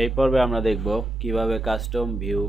এই পর্বে আমরা দেখব কীভাবে কাস্টম ভিউ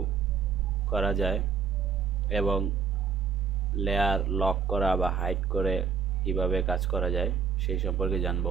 করা যায় এবং লেয়ার লক করা বা হাইড করে কীভাবে কাজ করা যায় সেই সম্পর্কে জানব।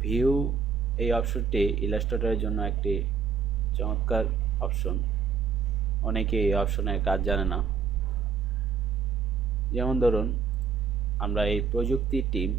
ভিউ এই অপশনটি ইলাস্ট্রেটরের জন্য একটি চমৎকার অপশন। অনেকে এই অপশনের কাজ জানে না। যেমন ধরুন, আমরা এই প্রযুক্তি টিম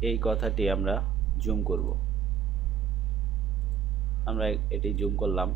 এই কথাটি আমরা জুম করব। আমরা এটি জুম করলাম।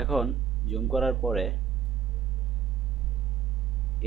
এখন জুম করার পরে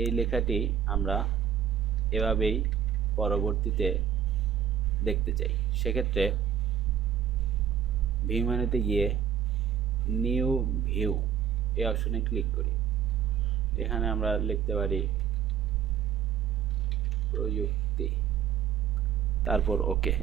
এই লেখাটি আমরা এভাবেই পরবর্তীতে দেখতে চাই। সেক্ষেত্রে ভিউ মেনুতে গিয়ে নিউ ভিউ এই অপশনে ক্লিক করি। এখানে আমরা লিখতে পারি প্রযুক্তি। তারপর ওকে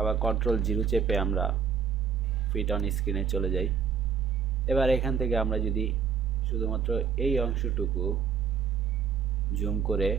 আবার কন্ট্রোল জিরো চেপে আমরা ফিট অন স্ক্রিনে চলে যাই। এবার এখান থেকে আমরা যদি শুধুমাত্র এই অংশটুকু জুম করে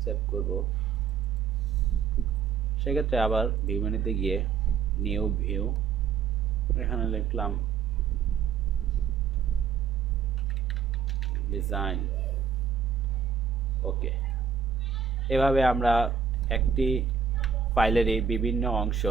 সেভ করব, সেক্ষেত্রে আবার ভিউ মেনুতে গিয়ে নিউ ভিউ এখানে লিখলাম ডিজাইন ওকে এভাবে আমরা একটি ফাইলেরই বিভিন্ন অংশ।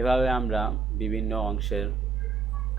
এভাবে আমরা বিভিন্ন অংশের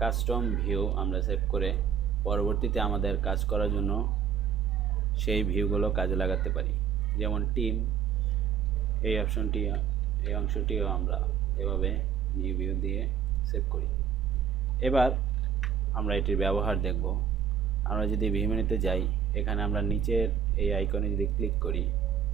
কাস্টম ভিউ আমরা সেভ করে পরবর্তীতে আমাদের কাজ করার জন্য সেই ভিউগুলো কাজে লাগাতে পারি। যেমন টিম, এই অপশনটি, এই অংশটিও আমরা এভাবে নিউ ভিউ দিয়ে সেভ করি। এবার আমরা এটির ব্যবহার দেখব। আমরা যদি ভিউ মেনুতে যাই, এখানে আমরা নিচের এই আইকনে যদি ক্লিক করি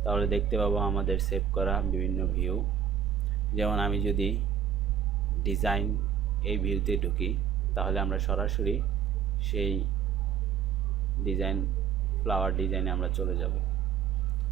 তাহলে দেখতে পাবো আমাদের সেভ করা বিভিন্ন ভিউ যেমন আমি যদি ডিজাইন এই ভিউতে ঢুকি, তাহলে আমরা সরাসরি সেই ডিজাইন ফ্লাওয়ার ডিজাইনে আমরা চলে যাব।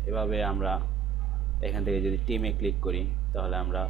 এভাবে আমরা এখান থেকে যদি টিমে ক্লিক করি, তাহলে আমরা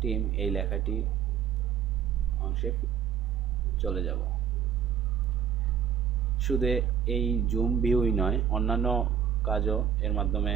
টিম এই লেখাটি অংশে চলে যাব। শুধু এই জুম ভিউই নয়, অন্যান্য কাজও এর মাধ্যমে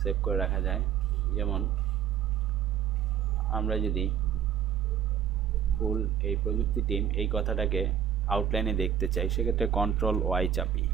সেভ করে রাখা যায়। যেমন, আমরা যদি ফুল এই প্রযুক্তি টিম এই কথাটাকে আউটলাইনে দেখতে চাই, সেক্ষেত্রে কন্ট্রোল ওয়াই চাপি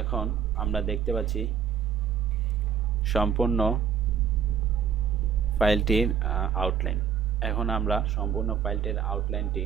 এখন আমরা দেখতে পাচ্ছি সম্পূর্ণ ফাইলটির আউটলাইন এখন আমরা সম্পূর্ণ ফাইলটির আউটলাইনটি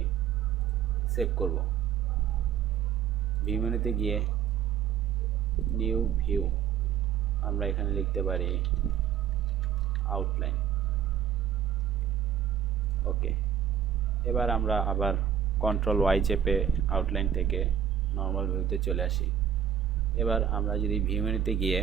সেভ করব। ভিউ মেনুতে গিয়ে নিউ ভিউ আমরা এখানে লিখতে পারি আউটলাইন ওকে এবার আমরা আবার কন্ট্রোল ওয়াই চেপে আউটলাইন থেকে নর্মাল ভিউতে চলে আসি। এবার আমরা যদি ভিউ মেনুতে গিয়ে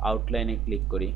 আউটলাইনে ক্লিক করি,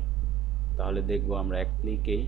তাহলে দেখব আমরা এক ক্লিকেই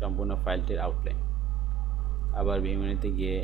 সম্পূর্ণ ফাইলটির আউটলাইন আবার ভিউ গিয়ে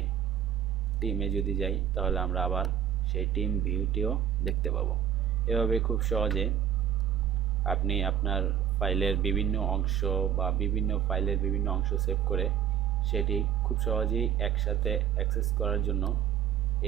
টিমে যদি যাই, তাহলে আমরা আবার সেই টিম ভিউটিও দেখতে পাবো। এভাবে খুব সহজে আপনি আপনার ফাইলের বিভিন্ন অংশ বা বিভিন্ন ফাইলের বিভিন্ন অংশ সেভ করে সেটি খুব সহজেই একসাথে অ্যাক্সেস করার জন্য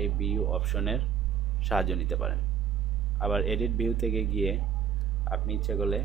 এই ভিউ অপশনের সাহায্য নিতে পারেন। আবার এডিট ভিউ থেকে গিয়ে আপনি ইচ্ছে করলে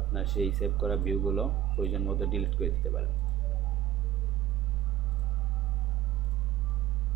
আপনার সেই সেভ করা ভিউগুলো প্রয়োজন মতো ডিলিট করে দিতে পারেন।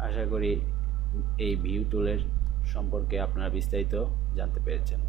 আশা করি এই ভিউ টুলের সম্পর্কে আপনারা বিস্তারিত জানতে পেরেছেন।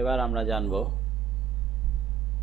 এবার আমরা জানব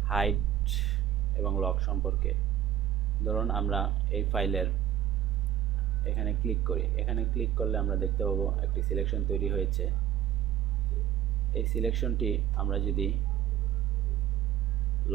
হাইট এবং লক সম্পর্কে। ধরুন আমরা এই ফাইলের এখানে ক্লিক করি। এখানে ক্লিক করলে আমরা দেখতে পাবো একটি সিলেকশন তৈরি হয়েছে। এই সিলেকশনটি আমরা যদি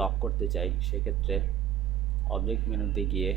লক করতে চাই, সেক্ষেত্রে অবজেক্ট মেনুতে গিয়ে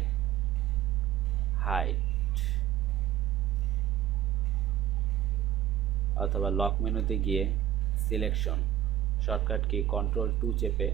হাইট অথবা লক মেনুতে গিয়ে selection shortcut key control two চেপে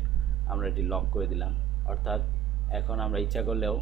আমরা এটি লক করে দিলাম। অর্থাৎ এখন আমরা ইচ্ছা করলেও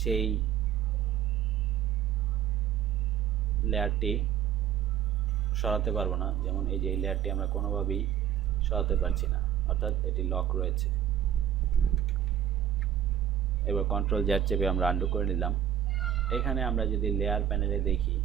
সেই লেয়ারটি সরাতে পারব না। যেমন এই যে এই লেয়ারটি আমরা কোনোভাবেই সরাতে পারছি না। অর্থাৎ এটি লক রয়েছে। এবার কন্ট্রোল জ্যাট চেপে আমরা আন্ডু করে নিলাম। এখানে আমরা যদি লেয়ার প্যানেলে দেখি,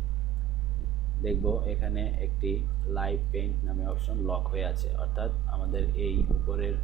দেখব এখানে একটি লাইভ পেইন্ট নামে অপশন লক হয়ে আছে। অর্থাৎ আমাদের এই উপরের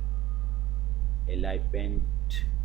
এই লাইভ পেইন্ট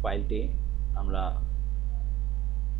ফাইলটি আমরা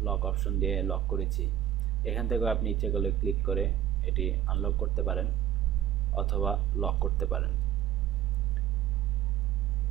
লক অপশন দিয়ে লক করেছি। এখান থেকেও আপনি ইচ্ছে করলে ক্লিক করে এটি আনলক করতে পারেন অথবা লক করতে পারেন।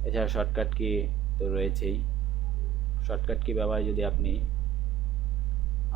এছাড়া শর্টকাট কি তো রয়েছেই। শর্টকাট কি ব্যবহার যদি আপনি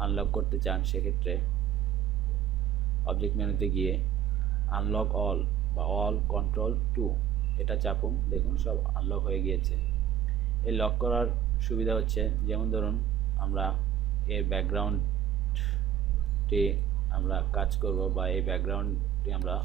আনলক করতে চান, সেক্ষেত্রে অবজেক্ট মেনুতে গিয়ে আনলক অল বা অল কন্ট্রোল টু এটা চাপুন, দেখুন সব আনলক হয়ে গিয়েছে। এই লক করার সুবিধা হচ্ছে, যেমন ধরুন আমরা এর ব্যাকগ্রাউন্ডটি আমরা কাজ করব বা এই ব্যাকগ্রাউন্ডটি আমরা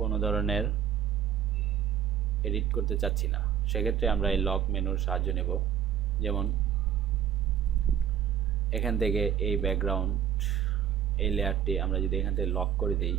কোনো ধরনের এডিট করতে চাচ্ছি না। সেক্ষেত্রে আমরা এই লক মেনুর সাহায্য নেব। যেমন এখান থেকে এই ব্যাকগ্রাউন্ড এই লেয়ারটি আমরা যদি এখান থেকে লক করে দিই,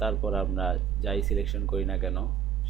তারপর আমরা যাই সিলেকশন করি না কেন,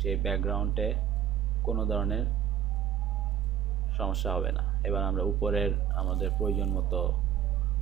সেই ব্যাকগ্রাউন্ডে কোনো ধরনের সমস্যা হবে না। এবার আমরা উপরের আমাদের প্রয়োজন মতো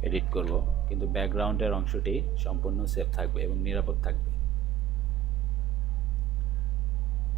এডিট করব, কিন্তু ব্যাকগ্রাউন্ডের অংশটি সম্পূর্ণ সেফ থাকবে এবং নিরাপদ থাকবে।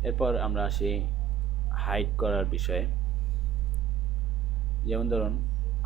এরপর আমরা আসি হাইড করার বিষয়ে। যেমন ধরুন,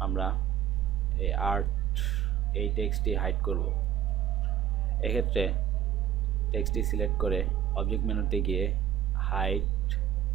আমরা এই আর্ট, এই টেক্সটটি হাইড করব। এক্ষেত্রে টেক্সটটি সিলেক্ট করে অবজেক্ট মেনুতে গিয়ে হাইড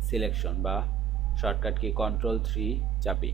সিলেকশন বা শর্টকাট কি কন্ট্রোল থ্রি চাপি।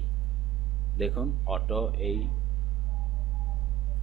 দেখুন অটো এই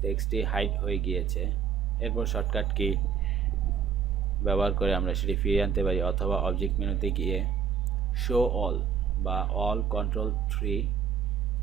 টেক্সটটি হাইড হয়ে গিয়েছে। এরপর শর্টকাট কি ব্যবহার করে আমরা সেটি ফিরিয়ে আনতে পারি অথবা অবজেক্ট মেনুতে গিয়ে শো অল বা অল কন্ট্রোল থ্রি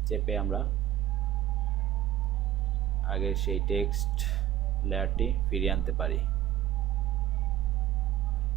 চেপে আমরা আগে সেই টেক্সট লেয়ারটি ফিরিয়ে আনতে পারি।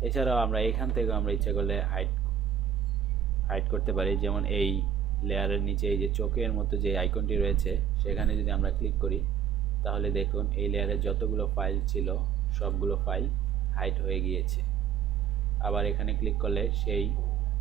এছাড়াও আমরা এখান থেকে আমরা ইচ্ছা করলে হাইড হাইড করতে পারি। যেমন এই লেয়ারের নিচে এই যে চোখের মতো যে আইকনটি রয়েছে, সেখানে যদি আমরা ক্লিক করি, তাহলে দেখুন এই লেয়ারের যতগুলো ফাইল ছিল, সবগুলো ফাইল হাইড হয়ে গিয়েছে। আবার এখানে ক্লিক করলে সেই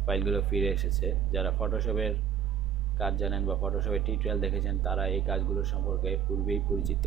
ফাইলগুলো ফিরে এসেছে। যারা ফটোশপের কাজ জানেন বা ফটোশপের টিউটোরিয়াল দেখেছেন, তারা এই কাজগুলো সম্পর্কে পূর্বেই পরিচিত।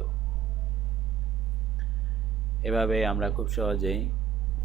এভাবে আমরা খুব সহজেই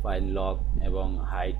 ফাইল লক এবং হাইট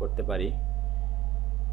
করতে পারি।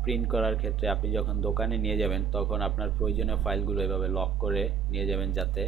প্রিন্ট করার ক্ষেত্রে আপনি যখন দোকানে নিয়ে যাবেন, তখন আপনার প্রয়োজনীয় ফাইলগুলো এভাবে লক করে নিয়ে যাবেন যাতে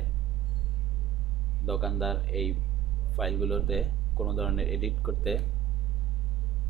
দোকানদার এই ফাইলগুলোতে কোনো ধরনের এডিট করতে,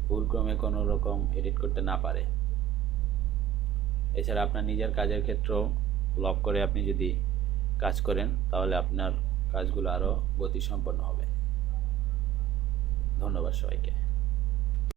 ভুলক্রমে কোনো রকম এডিট করতে না পারে। এছাড়া আপনার নিজের কাজের ক্ষেত্রেও লক করে আপনি যদি কাজ করেন, তাহলে আপনার কাজগুলো আরও গতিসম্পন্ন হবে। ধন্যবাদ সবাইকে।